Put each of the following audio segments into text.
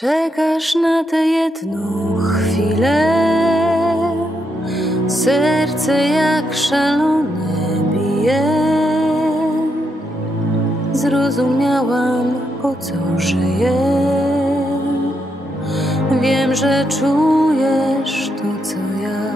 Czekasz na tę jedną chwilę, serce jak szalone bije. Zrozumiałam, po co żyję. Wiem, że czujesz to, co ja.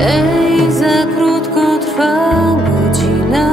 Ej, za krótko trwa godzina.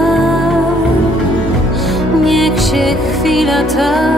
Niech się chwila ta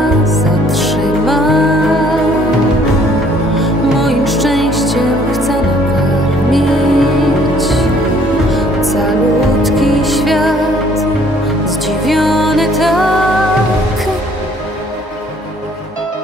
tak.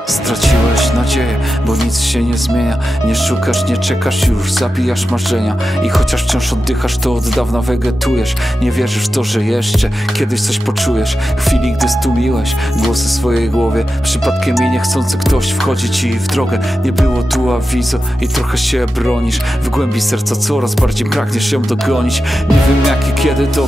Straciłeś nadzieję, bo nic się nie zmienia. Nie szukasz, nie czekasz już, zabijasz marzenia. I chociaż wciąż oddychasz, to od dawna wegetujesz. Nie wierzysz w to, że jeszcze kiedyś coś poczujesz. W chwili, gdy stłumiłeś głosy w swojej głowie. Przypadkiem i niechcący ktoś wchodzi ci w drogę. Nie było tu awizo i trochę się bronisz. W głębi serca coraz bardziej pragniesz ją dogonić. Nie wiem jak i kiedy to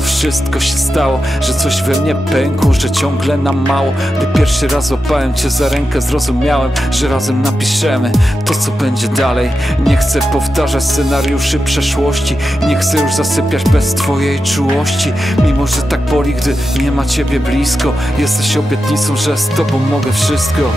wszystko się stało Że coś we mnie pękło, że ciągle nam mało. Gdy pierwszy raz złapałem cię za rękę, zrozumiałem Że razem napiszemy to co będzie dalej. Nie chcę powtarzać scenariuszy przeszłości. Nie chcę już zasypiać bez twojej czułości. Mimo, że tak boli, gdy nie ma ciebie blisko Jesteś obietnicą, że z tobą mogę wszystko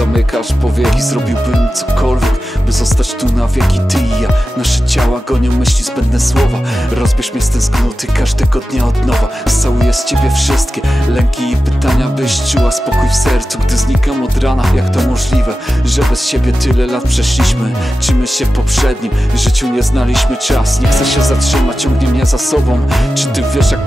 zamykasz powieki. Zrobiłbym cokolwiek, by zostać tu na wieki. Ty i ja, nasze ciała gonią myśli zbędne słowa. Rozbierz mnie z tęsknoty każdego dnia od nowa. Całuję z ciebie wszystkie lęki i pytania Byś czuła spokój w sercu, gdy znikam od rana. Jak to możliwe, że bez siebie tyle lat przeszliśmy? Czy my się w poprzednim życiu nie znaliśmy czas. Nie chcę się zatrzymać, ciągnie mnie za sobą. Czy ty wiesz jak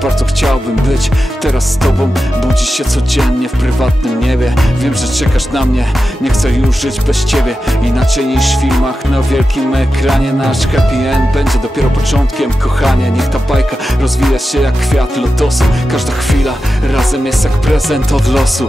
bardzo chciałbym być teraz z tobą? Budzisz się codziennie w prywatnym niebie. Wiem, że czekasz na mnie, nie chcę już żyć bez ciebie Inaczej niż w filmach na wielkim ekranie. Nasz happy end będzie dopiero początkiem Kochanie, niech ta bajka rozwija się jak kwiat lotosu. Każda chwila razem jest jak prezent od losu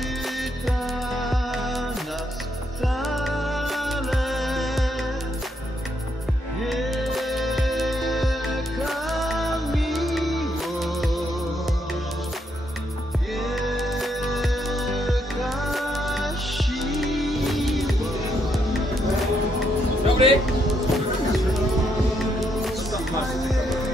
Dobry!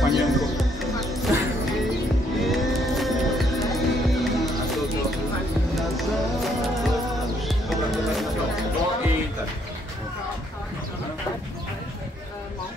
Panienko.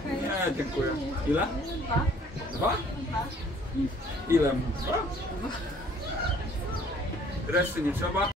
Nie, dziękuję. Ile? Dwa. Dwa? Ile? Dwa? Reszty nie trzeba.